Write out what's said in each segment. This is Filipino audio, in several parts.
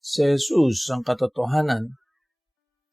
Si Jesus ang katotohanan.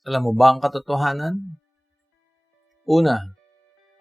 Alam mo ba ang katotohanan? Una,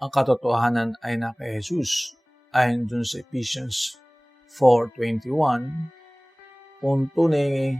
ang katotohanan ay na kay Jesus. Ayon dun sa Ephesians 4.21, kung tunay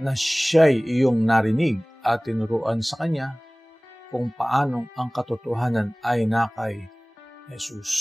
na siya'y iyong narinig at tinuruan sa Kanya kung paanong ang katotohanan ay na kay Jesus.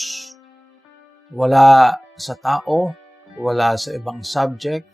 Wala sa tao, wala sa ibang subject,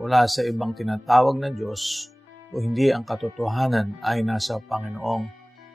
wala sa ibang tinatawag na Diyos o hindi ang katotohanan ay nasa Panginoong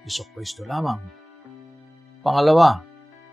Iso Kristo lamang. Pangalawa,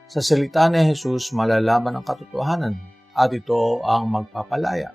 sa salita ni Jesus malalaman ang katotohanan at ito ang magpapalaya.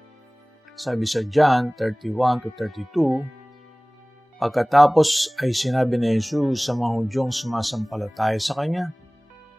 Sabi sa John 31 to 32, Pagkatapos ay sinabi ni Jesus sa mga Hudyong sumasampalataya sa Kanya,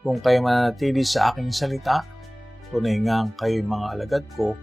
Kung kayo mananatili sa aking salita, tunay ngang kayo mga alagad ko,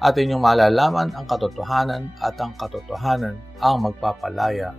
at inyong malalaman ang katotohanan at ang katotohanan ang magpapalaya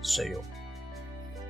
sa iyo.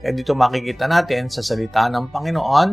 Kaya dito makikita natin sa salita ng Panginoon,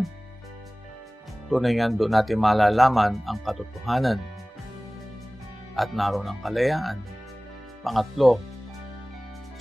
tunay nga doon natin malalaman ang katotohanan at naroon ang kalayaan. Pangatlo,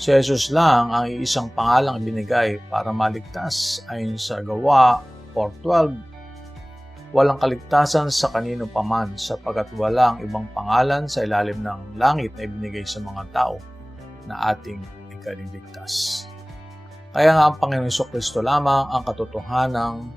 si Jesus lang ang iisang pangalang binigay para maligtas ayon sa gawa 4.12 walang kaligtasan sa kanino paman sapagat walang ibang pangalan sa ilalim ng langit na ibinigay sa mga tao na ating ikaliligtas. Kaya nga ang Panginoon Iso Kristo lamang ang katotohanang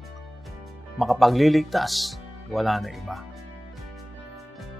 makapagliligtas, wala na iba.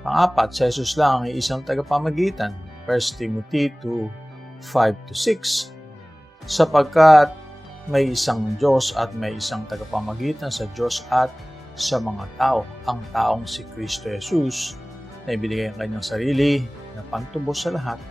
Pangapat, si Jesus lang ang isang tagapamagitan, 1 Timothy 2, 5-6, sapagkat may isang Diyos at may isang tagapamagitan sa Diyos at sa mga tao, ang taong si Kristo Jesus na ibinigay ang kanyang sarili na pantubos sa lahat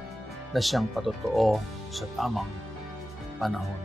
na siyang patotoo sa tamang panahon.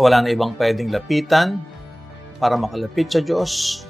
Wala na ibang pwedeng lapitan para makalapit sa Diyos,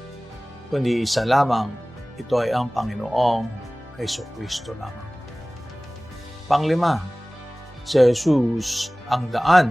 kundi isa lamang, ito ay ang Panginoong Kristo Kristo lamang. Panglima, si Jesus ang daan,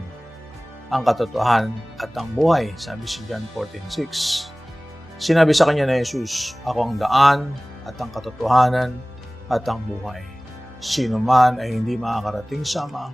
ang katotohanan at ang buhay, sabi si John 14.6. Sinabi sa kanya na Jesus, Ako ang daan at ang katotohanan at ang buhay. Sino man ay hindi makakarating sa Ama,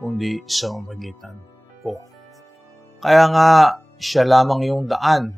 kundi sa umagitan ko. Kaya nga, siya lamang yung daan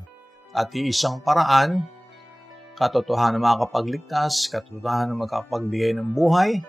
at iisang paraan, katotohanan na makakapagligtas, katotohanan na makapagbigay ng buhay,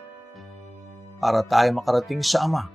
para tayo makarating sa Ama.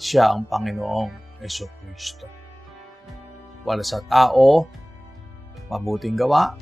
Siya ang Panginoong Yeso Kristo. Wala sa tao, mabuting gawa,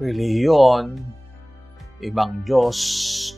reliyon, ibang Diyos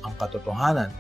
ang katotohanan.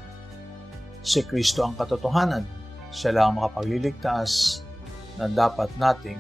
Si Kristo ang katotohanan. Siya lang makapagliligtas na dapat nating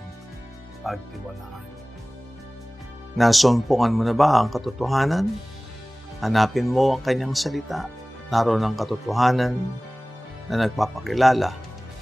pagtiwalaan. Nasumpungan mo na ba ang katotohanan? Hanapin mo ang kanyang salita. Naroon ang katotohanan na nagpapakilala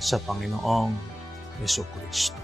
sa Panginoong Yeso Kristo.